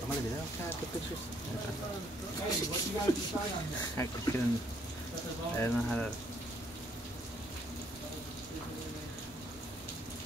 Tómale video, ¿qué pictures? I couldn't. I don't know how to.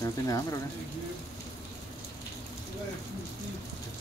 ¿No tiene hambre o qué?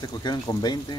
Se cogieron con 20.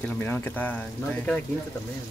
Que lo miraron que está. No, que queda 15 también.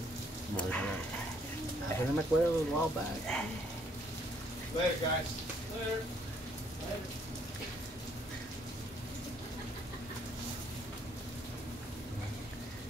No me acuerdo un while back. Later, guys. Later. Te agarran el circo, ¿no? Pues some re- regular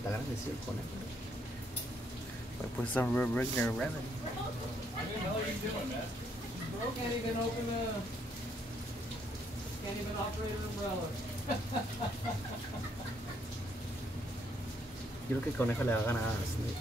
rabbit. What the hell are you doing, man? Bro can't even open a. Can't even operate an umbrella. Yo creo que el conejo le va a ganar a Snake.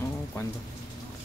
No, ¿cuándo?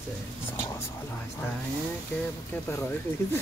Sí. Solo, solo. Ahí está, ¿eh? ¿Qué, qué perro? ¿Qué dijiste?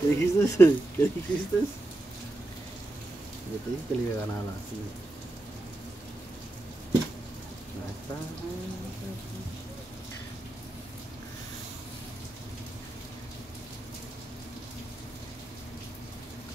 ¿Qué dijiste? ¿Qué dijiste? Yo te dije que le iba a ganar a Snake. Ahí está.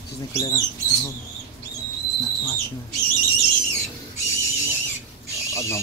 Dicen que le era. No, una máquina. Ah, no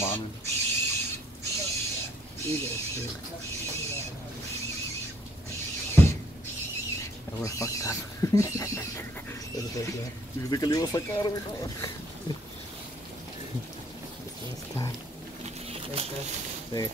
Sí.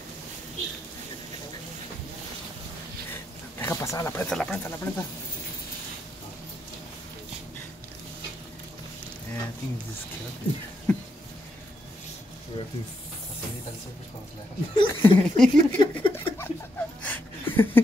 Deja pasar la prenda, la prenda, la prenda. Yeah, I think this. Así grita el cuando se le deja.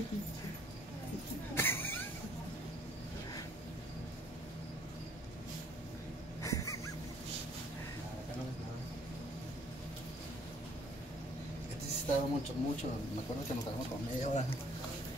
estaba mucho, mucho. Me acuerdo que nos quedamos con media hora.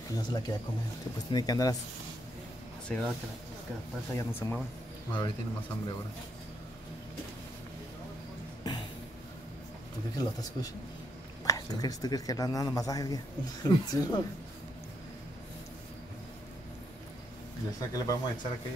Y no se la quería comer. Sí, pues tiene que andar as- asegurado que la, que la ya no se mueva. Ahorita tiene más hambre ahora. ¿Tú crees que lo estás escuchando? ¿Tú crees, ¿Tú crees que le andan dando masaje, güey? sí. Ya sé que le vamos a echar aquí.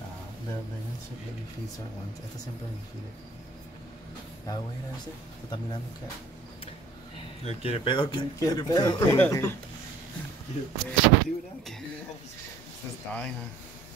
Ah, de, ones. Esta siempre me file. Ah, güey, ese. Te está mirando que. ¿Le quiere pedo? ¿Qué? ¿Qué pedo?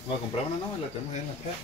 ¿Vamos a comprar una no? La tenemos ahí en la pet.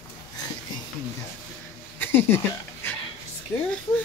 Scared, güey.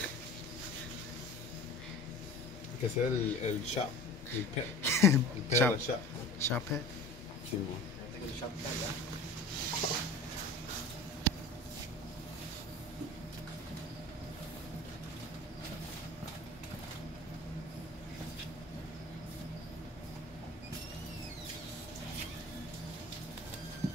Hay que hacer el, el shop. El pet. El pet Shop. shop. Shop it. Sí, güey.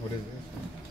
What is this?